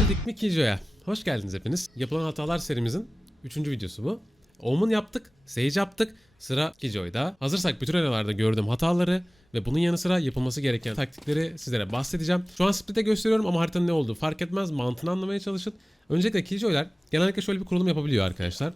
Geldik mi Kijo'ya? Hoş geldiniz hepiniz. Yapılan hatalar serimizin 3. videosu bu. Omen yaptık, Sage yaptık. Sıra Kijo'da. Hazırsak bütün aralarda gördüğüm hataları ve bunun yanı sıra yapılması gereken taktikleri sizlere bahsedeceğim. Şu an split'e gösteriyorum ama haritanın ne olduğu fark etmez. Mantığını anlamaya çalışın. Öncelikle Killjoy'lar genellikle şöyle bir kurulum yapabiliyor arkadaşlar.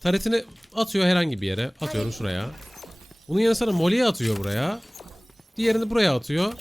Taretini atıyor herhangi bir yere. Atıyorum şuraya. Bunun yanı sıra Molly'yi atıyor buraya. Diğerini buraya atıyor.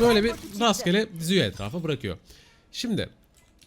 Böyle bir rastgele diziyor etrafa bırakıyor. Şimdi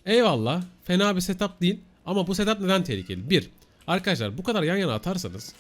eyvallah fena bir setup değil ama bu setup neden tehlikeli? Bir, arkadaşlar bu kadar yan yana atarsanız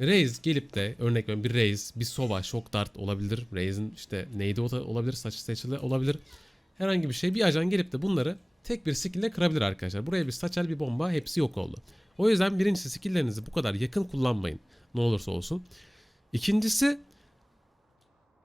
Raze gelip de örnek veriyorum bir Raze, bir Sova, Shock Dart olabilir. Raze'in işte neydi o da olabilir, saçı seçili olabilir. Herhangi bir şey bir ajan gelip de bunları tek bir skill kırabilir arkadaşlar. Buraya bir saçar bir bomba hepsi yok oldu. O yüzden birincisi skilllerinizi bu kadar yakın kullanmayın. Ne olursa olsun. İkincisi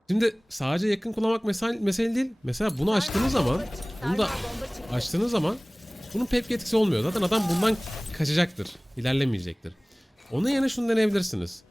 Şimdi sadece yakın kullanmak mesele, mesele değil. Mesela bunu açtığınız zaman bunu da açtığınız zaman bunun pek etkisi olmuyor. Zaten adam bundan kaçacaktır. ilerlemeyecektir. Onun yerine şunu deneyebilirsiniz.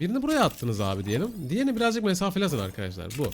Birini buraya attınız abi diyelim. Diğerini birazcık mesafeli atın arkadaşlar. Bu.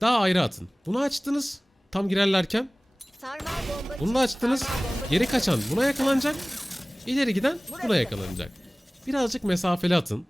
Daha ayrı atın. Bunu açtınız. Tam girerlerken. Bunu da açtınız. Geri kaçan buna yakalanacak. İleri giden buna yakalanacak. Birazcık mesafeli atın.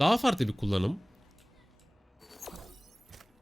Daha farklı bir kullanım.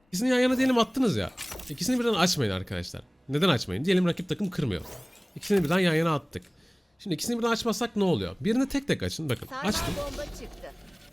İkisini yan yana diyelim attınız ya. İkisini birden açmayın arkadaşlar. Neden açmayın? Diyelim rakip takım kırmıyor. İkisini birden yan yana attık. Şimdi ikisini birden açmazsak ne oluyor? Birini tek tek açın. Bakın açtım.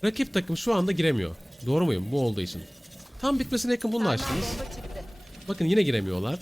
Rakip takım şu anda giremiyor. Doğru muyum? Bu olduğu için. Tam bitmesine yakın bunu açtınız. Bakın yine giremiyorlar.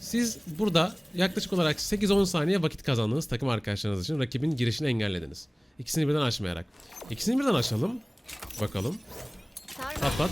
Siz burada yaklaşık olarak 8-10 saniye vakit kazandınız takım arkadaşlarınız için. Rakibin girişini engellediniz. İkisini birden açmayarak. İkisini birden açalım. Bakalım. Patlat.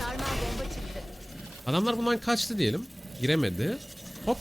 Adamlar bundan kaçtı diyelim. Giremedi. Hop.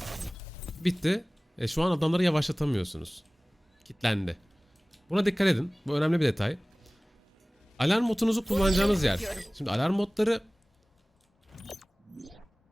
Bitti. E şu an adamları yavaşlatamıyorsunuz. Kitlendi. Buna dikkat edin. Bu önemli bir detay. Alarm modunuzu kullanacağınız yer. Şimdi alarm modları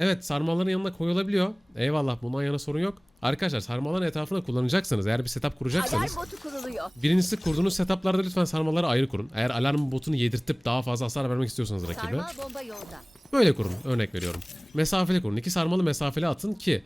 Evet sarmalların yanına koyulabiliyor. Eyvallah bundan yana sorun yok. Arkadaşlar sarmalların etrafında kullanacaksanız eğer bir setup kuracaksanız Alarm botu kuruluyor. birincisi kurduğunuz setuplarda lütfen sarmalları ayrı kurun. Eğer alarm botunu yedirtip daha fazla hasar vermek istiyorsanız rakibe. Sarmal bomba yolda. Böyle kurun örnek veriyorum. Mesafeli kurun. İki sarmalı mesafeli atın ki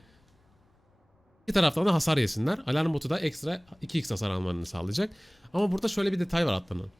iki taraftan da hasar yesinler. Alarm botu da ekstra 2x hasar almanızı sağlayacak. Ama burada şöyle bir detay var atlanın.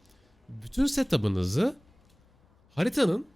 Bütün setup'ınızı haritanın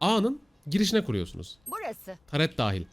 A'nın girişine kuruyorsunuz. Burası. Taret dahil.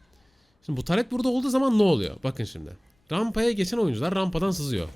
Şimdi bu taret burada olduğu zaman ne oluyor? Bakın şimdi. Rampaya geçen oyuncular rampadan sızıyor.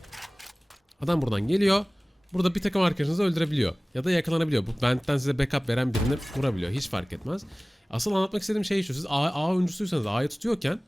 Adam buradan geliyor. Burada bir takım arkadaşınızı öldürebiliyor. Ya da yakalanabiliyor. Bu ventten size backup veren birini vurabiliyor. Hiç fark etmez. Asıl anlatmak istediğim şey şu. Siz A, A oyuncusuysanız A'yı tutuyorken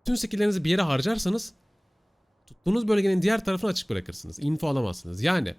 bütün skilllerinizi bir yere harcarsanız tuttuğunuz bölgenin diğer tarafını açık bırakırsınız. Info alamazsınız. Yani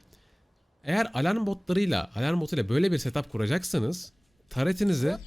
eğer alarm botlarıyla, alarm botuyla böyle bir setup kuracaksanız taretinizi.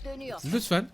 Lütfen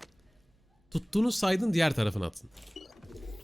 tuttuğunuz saydın diğer tarafına atın.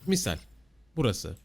Misal burası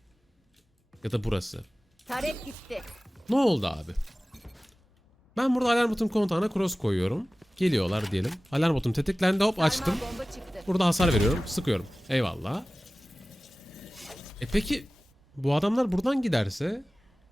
ya da burası. Taret gitti. Ne oldu abi? Ben burada alarm botun kontağına cross koyuyorum. Geliyorlar diyelim. Alarm botum tetiklendi hop açtım. Burada hasar veriyorum. Sıkıyorum. Eyvallah. E peki bu adamlar buradan giderse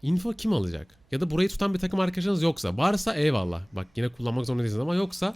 info kim alacak? Ya da burayı tutan bir takım arkadaşınız yoksa. Varsa eyvallah. Bak yine kullanmak zorunda değilsiniz ama yoksa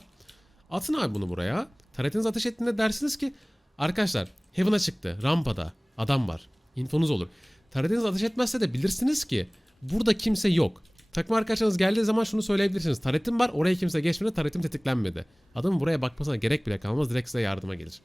atın abi bunu buraya. Taretiniz ateş ettiğinde dersiniz ki arkadaşlar Heaven'a çıktı. Rampada adam var. Infonuz olur. Taretiniz ateş etmezse de bilirsiniz ki burada kimse yok. Takım arkadaşlarınız geldiği zaman şunu söyleyebilirsiniz. Taretim var oraya kimse geçmedi taretim tetiklenmedi. Adamın buraya bakmasına gerek bile kalmaz direkt size yardıma gelir.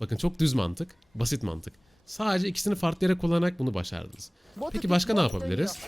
Bakın çok düz mantık, basit mantık. Sadece ikisini farklı yere kullanarak bunu başardınız. Peki başka ne yapabiliriz?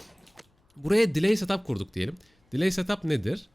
Buraya delay setup kurduk diyelim. Delay setup nedir?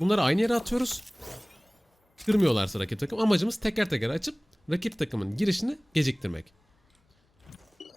Bunları aynı yere atıyoruz. Kırmıyorlarsa rakip takım. Amacımız teker teker açıp rakip takımın girişini geciktirmek.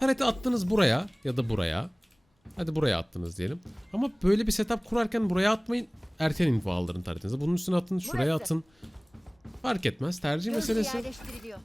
Harita attınız buraya ya da buraya. Hadi buraya attınız diyelim. Ama böyle bir setup kurarken buraya atmayın. Erken info aldırın taretinizi. Bunun üstüne atın, şuraya atın. Fark etmez. Tercih meselesi.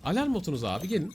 Alarm botunuzu abi gelin.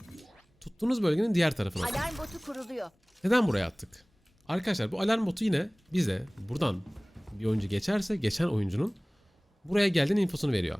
Tuttuğunuz bölgenin diğer tarafına atın. Alarm botu kuruluyor. Neden buraya attık? Arkadaşlar bu alarm botu yine bize buradan bir oyuncu geçerse geçen oyuncunun buraya geldiğin infosunu veriyor.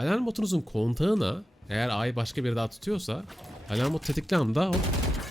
Alarm botunuzun kontağına eğer A'yı başka biri daha tutuyorsa alarm botu tetikli anda hop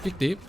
tıklayıp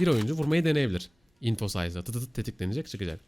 bir oyuncu vurmayı deneyebilir. Info sayesinde tı tı tı tetiklenecek çıkacak.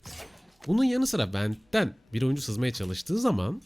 Bunun yanı sıra ventten bir oyuncu sızmaya çalıştığı zaman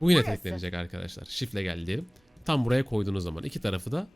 bu yine tetiklenecek arkadaşlar. Shift'le geldi. Tam buraya koyduğunuz zaman iki tarafı da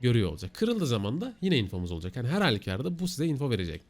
görüyor olacak. Kırıldığı zaman da yine infomuz olacak. Yani her halükarda bu size info verecek.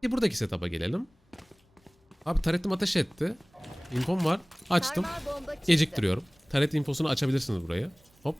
Şimdi buradaki setup'a gelelim. Abi taretim ateş etti. Infom var. Açtım. Geciktiriyorum. Taret infosunu açabilirsiniz burayı. Hop.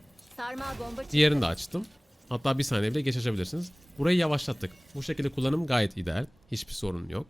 Diğerini de açtım. Hatta bir saniye bile geç açabilirsiniz. Burayı yavaşlattık. Bu şekilde kullanım gayet ideal. Hiçbir sorun yok.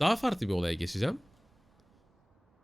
Daha farklı bir olaya geçeceğim.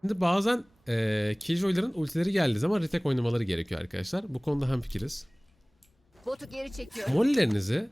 Şimdi bazen eee Killjoy'ların ultileri geldiği zaman retake oynamaları gerekiyor arkadaşlar. Bu konuda hemfikiriz. Botu geri çekiyorum. Mollerinizi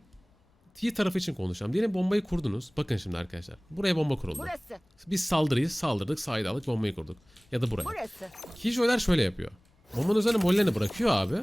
T tarafı için konuşacağım. Diyelim bombayı kurdunuz. Bakın şimdi arkadaşlar. Buraya bomba kuruldu. Burası. Biz saldırıyı saldırdık, side aldık, bombayı kurduk. Ya da buraya. Burası. Killjoy'lar şöyle yapıyor. Bombanın üzerine mollerini bırakıyor abi.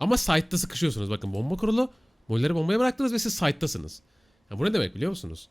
Ama site'da sıkışıyorsunuz. Bakın bomba kurulu. Molleri bombaya bıraktınız ve siz site'dasınız. Ya bu ne demek biliyor musunuz?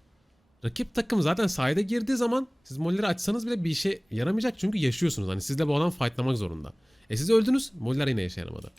Rakip takım zaten side'e girdiği zaman siz molleri açsanız bile bir işe yaramayacak çünkü yaşıyorsunuz. Hani sizle bu adam fightlamak zorunda. E siz öldünüz, moller yine işe yaramadı.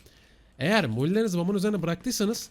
Eğer mollerinizi bombanın üzerine bıraktıysanız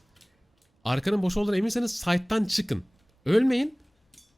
arkanın boş olduğuna eminseniz site'dan çıkın. Ölmeyin.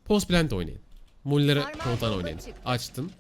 Post plant oynayın. Sarmal komutan oynayın. Açtın.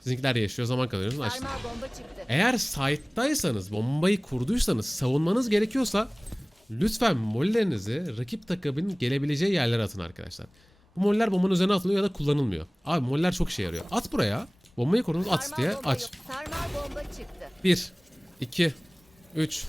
Sizinkiler yaşıyor zaman kazanıyorsunuz. Açtın. Eğer site'daysanız, bombayı kurduysanız, savunmanız gerekiyorsa lütfen mollerinizi rakip takımın gelebileceği yerlere atın arkadaşlar. Bu moller bombanın üzerine atılıyor ya da kullanılmıyor. Abi moller çok işe yarıyor. At buraya. Bombayı kurdunuz at Sarmal diye aç. yok. Sarmal bomba çıktı. 1, 2, 3,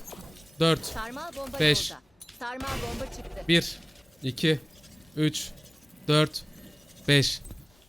4, Sarmal bomba Beş. yolda. Sarmal bomba çıktı. 1, 2, 3, 4, 5.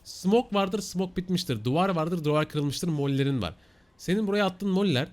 Smoke vardır, smoke bitmiştir. Duvar vardır, duvar kırılmıştır, mollerin var. Senin buraya attığın moller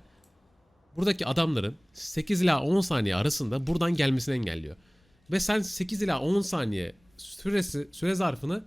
buradaki adamların 8 ila 10 saniye arasında buradan gelmesini engelliyor. Ve sen 8 ila 10 saniye süresi süre zarfını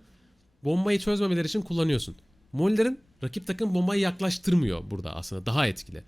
bombayı çözmemeleri için kullanıyorsun. Mollerin rakip takım bombayı yaklaştırmıyor burada aslında daha etkili.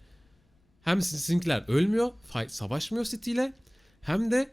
Hem sizinkiler ölmüyor, fight, savaşmıyor City ile hem de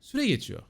süre geçiyor.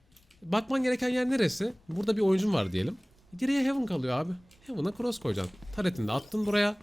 Bakman gereken yer neresi? Burada bir oyuncun var diyelim. Geriye Heaven kalıyor abi. Heaven'a cross koyacaksın. Taretini de attın buraya.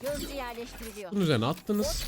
Gözcü yerleştiriliyor. Bunun üzerine attınız.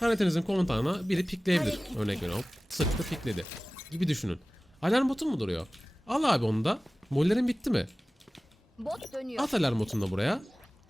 Taretinizin komutanına biri pikleyebilir. Örnek veriyorum. Sıktı pikledi. Gibi düşünün. Alarm botun mu duruyor? Al abi onu da. Mollerin bitti mi? Bot dönüyor. At alarm botunu da buraya.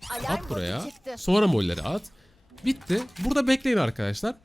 Alarm At buraya. Sonra molleri at. Bitti. Burada bekleyin arkadaşlar.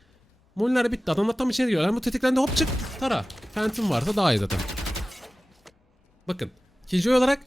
Moller bitti. Adamlar tam içeri giriyor. Alarm botu tetiklendi. Hop çık. Tara. Phantom varsa daha iyi zaten. Bakın. Killjoy olarak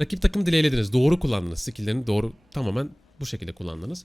rakip takım dileylediniz. Doğru kullandınız. Skill'lerini doğru tamamen bu şekilde kullandınız.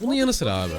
Bunun yanı sıra abi.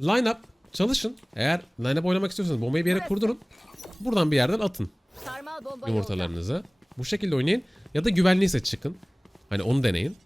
Line up çalışın. Eğer line up oynamak istiyorsanız bombayı bir yere kurdurun. Buradan bir yerden atın yumurtalarınızı. Bu şekilde oynayın. Ya da güvenliyse çıkın. Hani onu deneyin.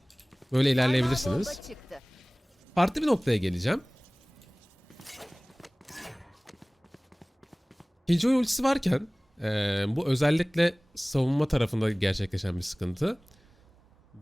Böyle ilerleyebilirsiniz. Farklı bir noktaya geleceğim. Killjoy ultisi varken eee, bu özellikle savunma tarafında gerçekleşen bir sıkıntı.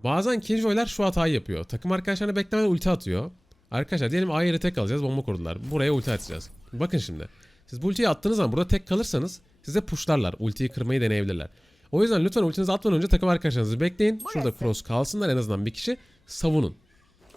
Bazen Killjoy'lar şu hatayı yapıyor. Takım arkadaşlarına beklemeden ulti atıyor. Arkadaşlar diyelim A'yı tek alacağız bomba kurdular. Buraya ulti atacağız. Bakın şimdi. Siz bu ultiyi attığınız zaman burada tek kalırsanız size pushlarlar. Ultiyi kırmayı deneyebilirler. O yüzden lütfen ultinizi atmadan önce takım arkadaşlarınızı bekleyin. Şurada cross kalsınlar en azından bir kişi savunun.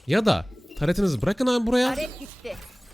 Ya da taretinizi bırakın abi buraya.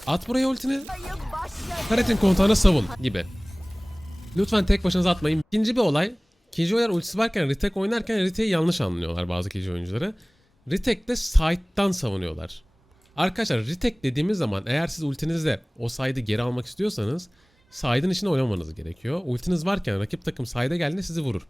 At buraya ultini. Taretin kontağına savun gibi. Lütfen tek başınıza atmayın. İkinci bir olay. Killjoy'lar ultisi varken retake oynarken retake'i yanlış anlıyorlar bazı Killjoy oyuncuları. Retake'de side'dan savunuyorlar. Arkadaşlar retake dediğimiz zaman eğer siz ultinizle o side'ı geri almak istiyorsanız side'ın içine oynamanız gerekiyor. Ultiniz varken rakip takım side'e geldiğinde sizi vurur.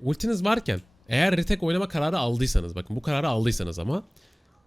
Ultiniz varken eğer retake oynama kararı aldıysanız bakın bu kararı aldıysanız ama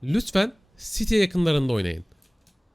lütfen City'ye yakınlarında oynayın.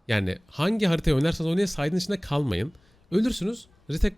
Yani hangi haritayı oynarsanız oynayın side'ın içinde kalmayın. Ölürsünüz. Retake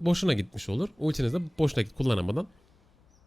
boşuna gitmiş olur. Ultiniz de boşuna kullanamadan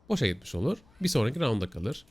boşa gitmiş olur. Bir sonraki roundda kalır.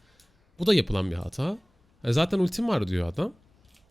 Bu da yapılan bir hata. E zaten ultim var diyor adam.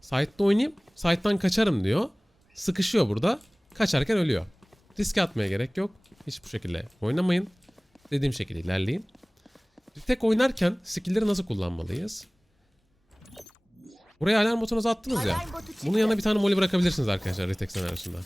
Side'da oynayayım. Side'dan kaçarım diyor. Sıkışıyor burada. Kaçarken ölüyor. Riske atmaya gerek yok. Hiç bu şekilde oynamayın. Dediğim şekilde ilerleyin. Tek oynarken skill'leri nasıl kullanmalıyız? Buraya alarm botunuzu attınız ya. Bunun yanına bir tane molly bırakabilirsiniz arkadaşlar retake senaryosunda.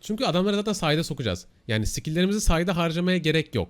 Çünkü adamları zaten sahide sokacağız. Yani skill'lerimizi sahide harcamaya gerek yok.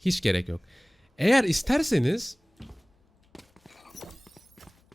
Hiç gerek yok. Eğer isterseniz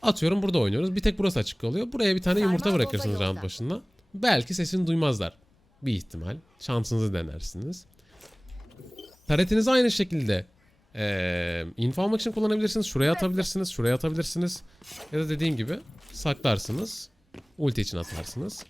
atıyorum burada oynuyoruz. Bir tek burası açık kalıyor. Buraya bir tane yumurta bırakırsınız round başında. Belki sesini duymazlar. Bir ihtimal. Şansınızı denersiniz. Taretinizi aynı şekilde Ee, info almak için kullanabilirsiniz. Şuraya atabilirsiniz. Şuraya atabilirsiniz. Ya da dediğim gibi saklarsınız. Ulti için atarsınız.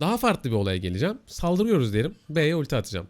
Daha farklı bir olaya geleceğim. Saldırıyoruz diyelim. B'ye ulti atacağım.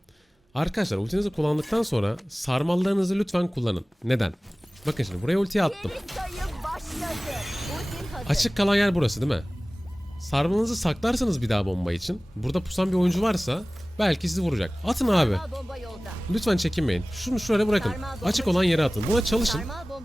Arkadaşlar ultinizi kullandıktan sonra sarmallarınızı lütfen kullanın. Neden? Bakın şimdi buraya ultiyi attım. Açık kalan yer burası değil mi? Sarmalınızı saklarsanız bir daha bomba için. Burada pusan bir oyuncu varsa belki sizi vuracak. Atın abi. Lütfen çekinmeyin. Şunu şuraya bırakın. Açık olan yere atın. Buna çalışın.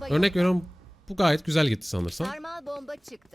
Örnek veriyorum bu gayet güzel gitti sanırsam.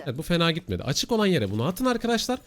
Evet bu fena gitmedi. Açık olan yere bunu atın arkadaşlar.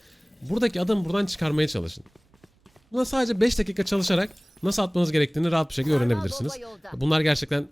Buradaki adamı buradan çıkarmaya çalışın. Buna sadece 5 dakika çalışarak nasıl atmanız gerektiğini rahat bir şekilde öğrenebilirsiniz. Bunlar gerçekten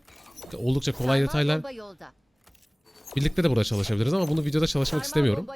oldukça kolay detaylar. Birlikte de burada çalışabiliriz ama bunu videoda çalışmak istemiyorum.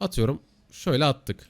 Atıyorum. Şöyle attık.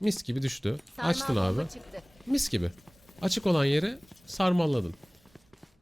Mis gibi düştü. Sarmal Açtın abi. çıktı. Mis gibi. Açık olan yeri sarmalladın.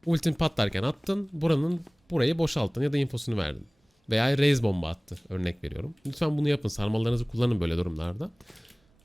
Ultin patlarken attın. Buranın burayı boşalttın ya da infosunu verdin. Veya raise bomba attı. Örnek veriyorum. Lütfen bunu yapın. Sarmallarınızı kullanın böyle durumlarda.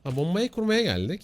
Ha, bombayı kurmaya geldik.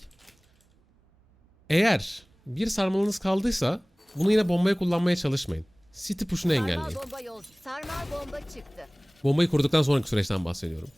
Eğer bir sarmalınız kaldıysa bunu yine bombaya kullanmaya çalışmayın. City push'unu engelleyin. bomba yolda. Sarmal bomba çıktı. Bombayı kurduktan sonraki süreçten bahsediyorum.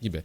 Gibi.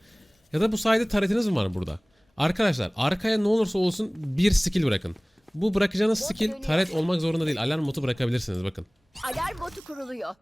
Ya da bu sayede taretiniz mi var burada? Arkadaşlar arkaya ne olursa olsun bir skill bırakın. Bu bırakacağınız Bot skill dönüyor. taret olmak zorunda değil. Alarm botu bırakabilirsiniz bakın. Alarm botu kuruluyor.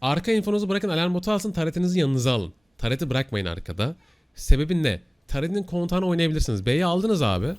Arka infonuzu bırakın alarm botu alsın taretinizi yanınıza alın. Tareti bırakmayın arkada. Sebebi ne? Taretin komutanı oynayabilirsiniz. B'yi aldınız abi.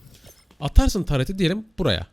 Atarsın tareti diyelim buraya.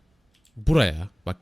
Buraya bak.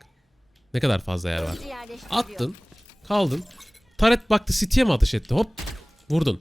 Ne kadar fazla yer var. Attın. Kaldın. Taret baktı City'ye mi ateş etti? Hop. Vurdun.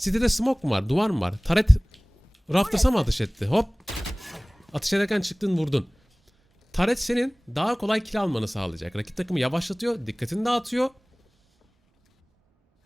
City'de smoke mu var? Duvar mı var? Taret Rafters'a mı ateş etti? Hop. Ateş ederken çıktın vurdun. Taret senin daha kolay kill almanı sağlayacak. Rakip takımı yavaşlatıyor. Dikkatini dağıtıyor.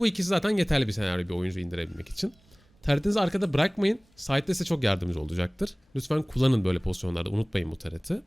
Bu ikisi zaten yeterli bir senaryo bir oyuncu indirebilmek için. Taretinizi arkada bırakmayın. Side'de size çok yardımcı olacaktır. Lütfen kullanın böyle pozisyonlarda. Unutmayın bu tareti.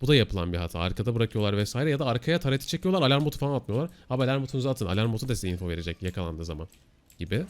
Bu da yapılan bir hata. Arkada bırakıyorlar vesaire ya da arkaya tareti çekiyorlar. Alarm botu falan atmıyorlar. Abi alarm botunuzu atın. Alarm botu da size info verecek yakalandığı zaman gibi.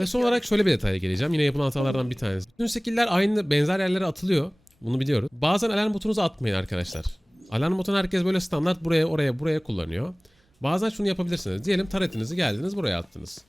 Ve son olarak şöyle bir detaya geleceğim. Yine yapılan hatalardan bir tanesi. Bütün skill'ler aynı benzer yerlere atılıyor. Bunu biliyoruz. Bazen alarm botunuzu atmayın arkadaşlar. Alarm botunu herkes böyle standart buraya oraya buraya kullanıyor. Bazen şunu yapabilirsiniz. Diyelim taretinizi geldiniz buraya attınız.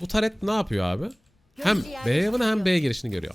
Bu taret ne yapıyor abi? Hem B yanına hem B girişini görüyor.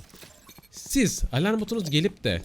Siz alarm botunuz gelip de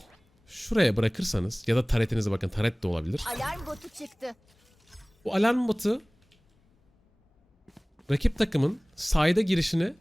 şuraya bırakırsanız ya da taretinizi bakın taret de olabilir. Alarm botu çıktı. Bu alarm botu rakip takımın sayda girişini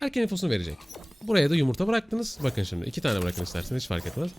erken infosunu verecek. Buraya da yumurta bıraktınız. Bakın şimdi iki tane bırakın isterseniz hiç fark etmez.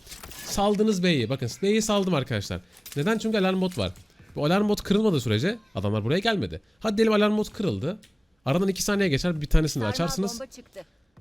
Saldınız B'yi. Bakın B'yi saldım arkadaşlar. Neden? Çünkü alarm bot var. Bu alarm bot kırılmadığı sürece adamlar buraya gelmedi. Hadi diyelim alarm bot kırıldı. Aradan iki saniye geçer bir tanesini Sarmal açarsınız.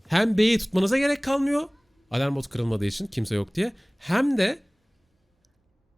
Hem B'yi tutmanıza gerek kalmıyor. Alarm bot kırılmadığı için kimse yok diye. Hem de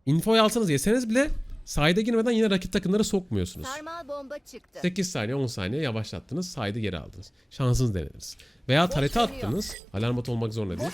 infoyu alsanız yeseniz bile sayda girmeden yine rakip takımları sokmuyorsunuz. Sarmal bomba çıktı. 8 saniye 10 saniye yavaşlattınız. Saydı geri aldınız. Şansınızı denediniz. Veya tarete attınız. Alarm bot olmak zorunda değil.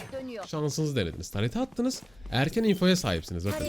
Şansınızı denediniz. Tarete attınız. Erken infoya sahipsiniz. Bakın.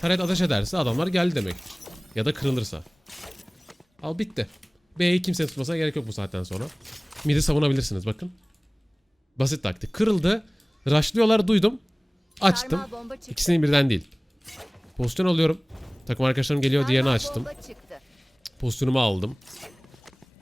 Taret ateş ederse adamlar geldi demektir. Ya da kırılırsa. Al bitti. B'yi kimse tutmasına gerek yok bu saatten sonra. Mid'i savunabilirsiniz bakın. Basit taktik. Kırıldı. Rushlıyorlar duydum. Açtım. İkisini birden değil. Pozisyon alıyorum. Takım arkadaşlarım geliyor diğerini açtım. Pozisyonumu aldım.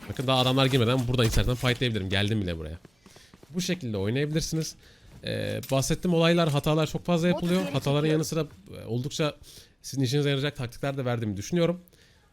Bakın daha adamlar girmeden buradan istersen fightlayabilirim. Geldim bile buraya. Bu şekilde oynayabilirsiniz. Ee, bahsettiğim olaylar, hatalar çok fazla yapılıyor. Hataların yanı sıra e, oldukça sizin işinize yarayacak taktikler de verdiğimi düşünüyorum.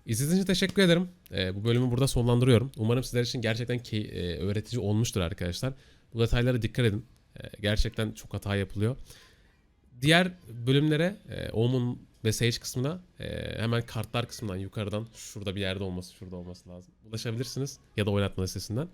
İzlediğiniz için teşekkür ederim. Ee, bu bölümü burada sonlandırıyorum. Umarım sizler için gerçekten e, öğretici olmuştur arkadaşlar. Bu detaylara dikkat edin. Ee, gerçekten çok hata yapılıyor. Diğer bölümlere, e, Omen ve Sage kısmına e, hemen kartlar kısmından yukarıdan şurada bir yerde olması, şurada olması lazım. Ulaşabilirsiniz ya da oynatma listesinden.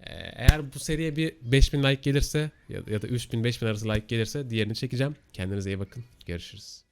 E, eğer bu seriye bir 5000 like gelirse ya, ya da 3000 5000 arası like gelirse diğerini çekeceğim. Kendinize iyi bakın. Görüşürüz.